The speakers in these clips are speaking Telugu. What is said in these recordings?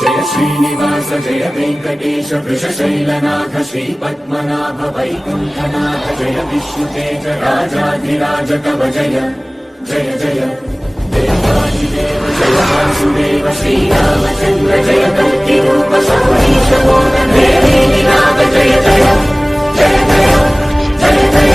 జయ శ్రీనివాస జయ వెంకటేశ వృషశైలనాథ శ్రీ పద్మనాభ వైకుంఠనాథ జయ విష్ణుతేజ రాజాధిరాజ కవ జయ జయ జయ. దేవాదిదేవ జయ వాసుదేవ శ్రీరామచంద్ర జయ కల్కి రూప సౌరీశ నాథ జయ జయ జయ జయ జయ జయ.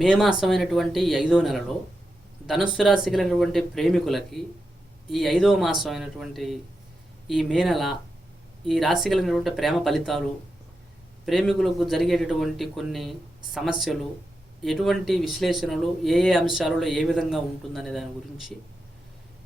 మే మాసమైనటువంటి ఐదో నెలలో ధనుస్సు రాశి కలిగినటువంటి ప్రేమికులకి ఈ ఐదవ మాసం అయినటువంటి ఈ మే నెల ఈ రాశి కలిగినటువంటి ప్రేమ ఫలితాలు ప్రేమికులకు జరిగేటటువంటి కొన్ని సమస్యలు ఎటువంటి విశ్లేషణలు ఏ ఏ అంశాలలో ఏ విధంగా ఉంటుందనే దాని గురించి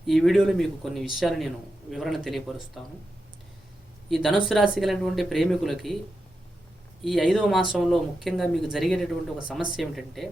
ఈ వీడియోలో మీకు కొన్ని విషయాలు నేను వివరణ తెలియపరుస్తాను. ఈ ధనుస్సు రాశి కలిగినటువంటి ప్రేమికులకి ఈ ఐదవ మాసంలో ముఖ్యంగా మీకు జరిగేటటువంటి ఒక సమస్య ఏమిటంటే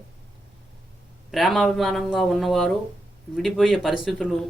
ప్రేమాభిమానంగా ఉన్నవారు విడిపోయే పరిస్థితులు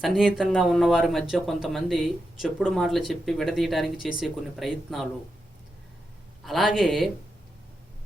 సన్నిహితంగా ఉన్నవారి మధ్య కొంతమంది చెప్పుడు మాటలు చెప్పి విడదీయడానికి చేసే కొన్ని ప్రయత్నాలు. అలాగే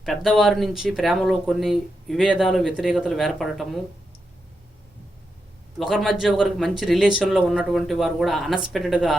పెద్దవారి నుంచి ప్రేమలో కొన్ని విభేదాలు వ్యతిరేకతలు ఏర్పడటము ఒకరి మధ్య ఒకరికి మంచి రిలేషన్లో ఉన్నటువంటి వారు కూడా అన్ఎక్స్పెక్టెడ్గా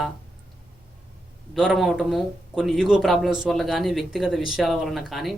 దూరం అవటము కొన్ని ఈగో ప్రాబ్లమ్స్ వల్ల కానీ వ్యక్తిగత విషయాల వలన కానీ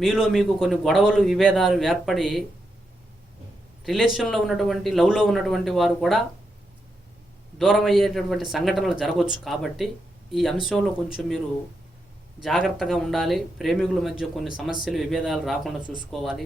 మీలో మీకు కొన్ని గొడవలు విభేదాలు ఏర్పడి రిలేషన్లో ఉన్నటువంటి లవ్లో ఉన్నటువంటి వారు కూడా దూరం అయ్యేటటువంటి సంఘటనలు జరగవచ్చు. కాబట్టి ఈ అంశంలో కొంచెం మీరు జాగ్రత్తగా ఉండాలి. ప్రేమికుల మధ్య కొన్ని సమస్యలు విభేదాలు రాకుండా చూసుకోవాలి.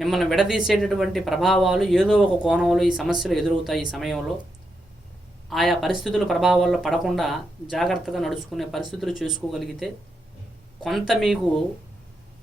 మిమ్మల్ని విడదీసేటటువంటి ప్రభావాలు ఏదో ఒక కోణంలో ఈ సమస్యలు ఎదురవుతాయి ఈ సమయంలో. ఆయా పరిస్థితుల ప్రభావాల్లో పడకుండా జాగ్రత్తగా నడుచుకునే పరిస్థితులు చేసుకోగలిగితే కొంత మీకు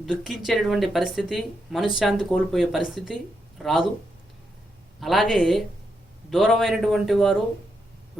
దుఃఖించేటటువంటి పరిస్థితి మనశ్శాంతి కోల్పోయే పరిస్థితి రాదు. అలాగే దూరమైనటువంటి వారు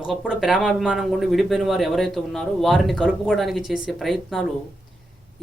ఒకప్పుడు ప్రేమాభిమానం గుండి విడిపోయిన వారు ఎవరైతే ఉన్నారో వారిని కలుపుకోవడానికి చేసే ప్రయత్నాలు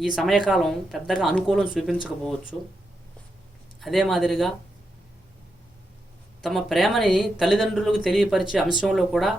ఈ సమయకాలం పెద్దగా అనుకూలం చూపించకపోవచ్చు. అదే మాదిరిగా తమ ప్రేమని తల్లిదండ్రులకు తెలియపరిచే అంశంలో కూడా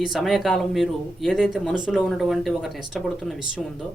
ఈ సమయకాలం మీరు ఏదైతే మనసులో ఉన్నటువంటి ఒకరిని ఇష్టపడుతున్న విషయం ఉందో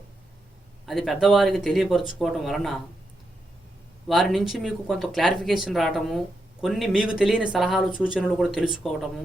అది పెద్దవారికి తెలియపరచుకోవడం వలన వారి నుంచి మీకు కొంత క్లారిఫికేషన్ రావటము కొన్ని మీకు తెలియని సలహాలు సూచనలు కూడా తెలుసుకోవటము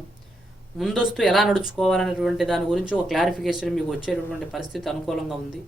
ముందస్తు ఎలా నడుచుకోవాలనేటువంటి దాని గురించి ఒక క్లారిఫికేషన్ మీకు వచ్చేటటువంటి పరిస్థితి అనుకూలంగా ఉంది.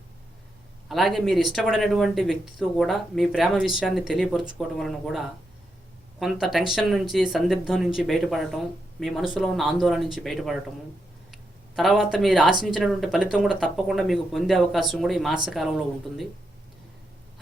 అలాగే మీరు ఇష్టపడినటువంటి వ్యక్తితో కూడా మీ ప్రేమ విషయాన్ని తెలియపరచుకోవడం వలన కూడా కొంత టెన్షన్ నుంచి సందిగ్ధం నుంచి బయటపడటం మీ మనసులో ఉన్న ఆందోళన నుంచి బయటపడటము తర్వాత మీరు ఆశించినటువంటి ఫలితం కూడా తప్పకుండా మీకు పొందే అవకాశం కూడా ఈ మాసకాలంలో ఉంటుంది.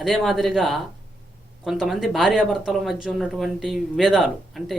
అదే మాదిరిగా కొంతమంది భార్యాభర్తల మధ్య ఉన్నటువంటి విభేదాలు. అంటే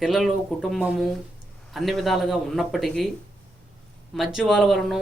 పిల్లలు కుటుంబము అన్ని విధాలుగా ఉన్నప్పటికీ మధ్య వాళ్ళ వలన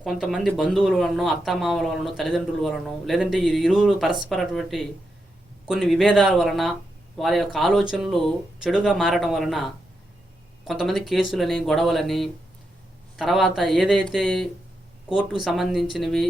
కొంతమంది బంధువుల వలన అత్తమామల వలన తల్లిదండ్రుల వలన లేదంటే ఇరువురు పరస్పరటువంటి కొన్ని విభేదాల వలన వారి యొక్క ఆలోచనలు చెడుగా మారడం వలన కొంతమంది కేసులని గొడవలని తర్వాత ఏదైతే కోర్టుకు సంబంధించినవి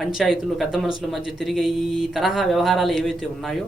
పంచాయతీలు పెద్ద మనుషుల మధ్య తిరిగే ఈ తరహా వ్యవహారాలు ఏవైతే ఉన్నాయో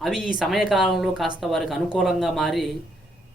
అవి ఈ సమయకాలంలో కాస్త వారికి అనుకూలంగా మారి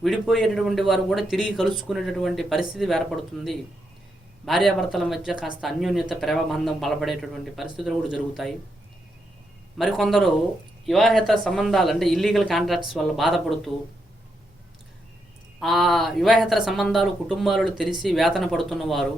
విడిపోయేటటువంటి వారు కూడా తిరిగి కలుసుకునేటటువంటి పరిస్థితి ఏర్పడుతుంది. భార్యాభర్తల మధ్య కాస్త అన్యోన్యత ప్రేమబంధం బలపడేటటువంటి పరిస్థితులు కూడా జరుగుతాయి. మరికొందరు వివాహేతర సంబంధాలు అంటే ఇల్లీగల్ కాంట్రాక్ట్స్ వల్ల బాధపడుతూ ఆ వివాహేతర సంబంధాలు కుటుంబాలు తెలిసి వేతన పడుతున్న వారు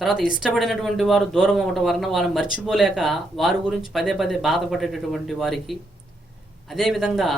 తర్వాత ఇష్టపడినటువంటి వారు దూరం అవ్వటం వలన వాళ్ళని మర్చిపోలేక వారి గురించి పదే పదే బాధపడేటటువంటి వారికి అదేవిధంగా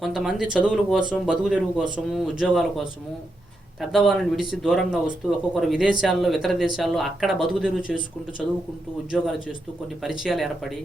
కొంతమంది చదువుల కోసం బతుకు తెరువు కోసము ఉద్యోగాల కోసము పెద్దవాళ్ళని విడిచి దూరంగా వస్తూ ఒక్కొక్కరు విదేశాల్లో ఇతర దేశాల్లో అక్కడ బతుకు తెరువు చేసుకుంటూ చదువుకుంటూ ఉద్యోగాలు చేస్తూ కొన్ని పరిచయాలు ఏర్పడి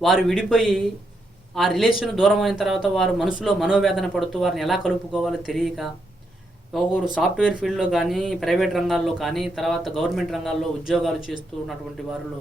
వారు విడిపోయి ఆ రిలేషన్ దూరం అయిన తర్వాత వారు మనసులో మనోవేదన పడుతూ వారిని ఎలా కలుపుకోవాలో తెలియక ఒకరు సాఫ్ట్వేర్ ఫీల్డ్లో కానీ ప్రైవేట్ రంగాల్లో కానీ తర్వాత గవర్నమెంట్ రంగాల్లో ఉద్యోగాలు చేస్తూ ఉన్నటువంటి వారిలో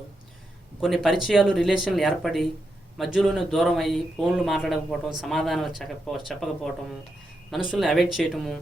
కొన్ని పరిచయాలు రిలేషన్లు ఏర్పడి మధ్యలోనే దూరం అయ్యి ఫోన్లు మాట్లాడకపోవటం సమాధానాలు చెప్పకపో చెప్పకపోవటం మనుషుల్ని అవాయిడ్ చేయటము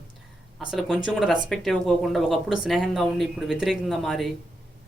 అసలు కొంచెం కూడా రెస్పెక్ట్ ఇవ్వకోకుండా ఒకప్పుడు స్నేహంగా ఉండి ఇప్పుడు వ్యతిరేకంగా మారి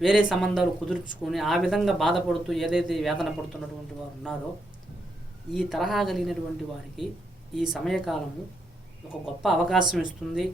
వేరే సంబంధాలు కుదుర్చుకొని ఆ విధంగా బాధపడుతూ ఏదైతే వేదన పడుతున్నటువంటి వారు ఉన్నారో ఈ తరహా కలిగినటువంటి వారికి ఈ సమయకాలము ఒక గొప్ప అవకాశం ఇస్తుంది.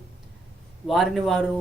వారిని వారు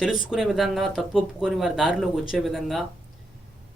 తెలుసుకునే విధంగా తప్పు ఒప్పుకొని వారి దారిలోకి వచ్చే విధంగా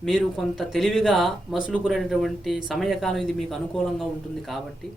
మీరు కొంత తెలివిగా మసులుకునేటటువంటి సమయకాలం ఇది మీకు అనుకూలంగా ఉంటుంది కాబట్టి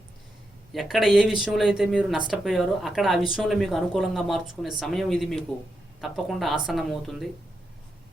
ఎక్కడ ఏ విషయంలో అయితే మీరు నష్టపోయారో అక్కడ ఆ విషయంలో మీకు అనుకూలంగా మార్చుకునే సమయం ఇది మీకు తప్పకుండా ఆసన్నమవుతుంది.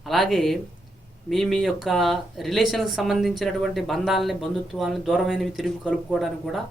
అలాగే మీ మీ యొక్క రిలేషన్కి సంబంధించినటువంటి బంధాలని బంధుత్వాలని దూరమైనవి తిరిగి కలుపుకోవడానికి కూడా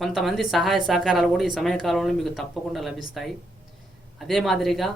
కొంతమంది సహాయ సహకారాలు కూడా ఈ సమయకాలంలో మీకు తప్పకుండా లభిస్తాయి. అదే మాదిరిగా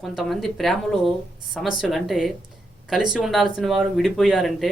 కొంతమంది ప్రేమలో సమస్యలు అంటే కలిసి ఉండాల్సిన వారు విడిపోయారంటే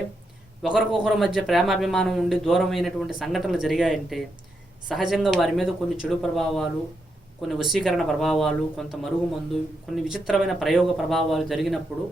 ఒకరికొకరి మధ్య ప్రేమాభిమానం ఉండి దూరమైనటువంటి సంఘటనలు జరిగాయంటే సహజంగా వారి మీద కొన్ని చెడు ప్రభావాలు కొన్ని వశీకరణ ప్రభావాలు కొంత మరుగుమందు కొన్ని విచిత్రమైన ప్రయోగ ప్రభావాలు జరిగినప్పుడు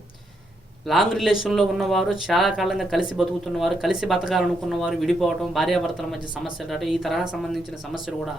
లాంగ్ రిలేషన్లో ఉన్నవారు చాలా కాలంగా కలిసి బతుకుతున్నవారు కలిసి బతకాలనుకున్నవారు విడిపోవటం భార్యాభర్తల మధ్య సమస్యలు అంటే ఈ తరహా సంబంధించిన సమస్యలు కూడా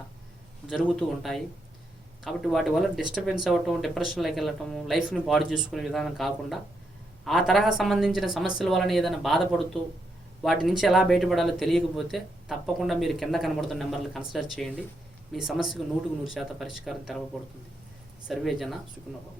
జరుగుతూ ఉంటాయి. కాబట్టి వాటి వల్ల డిస్టర్బెన్స్ అవ్వటం డిప్రెషన్లోకి వెళ్ళటం లైఫ్ని పాడు చేసుకునే విధానం కాకుండా ఆ తరహా సంబంధించిన సమస్యల వలన ఏదైనా బాధపడుతూ వాటి నుంచి ఎలా బయటపడాలో తెలియకపోతే తప్పకుండా మీరు కింద కనబడుతున్న నెంబర్లు కన్సిడర్ చేయండి. మీ సమస్యకు నూటుకు నూరు శాతం పరిష్కారం తెరవబడుతుంది. సర్వే జన సుఖనోభవం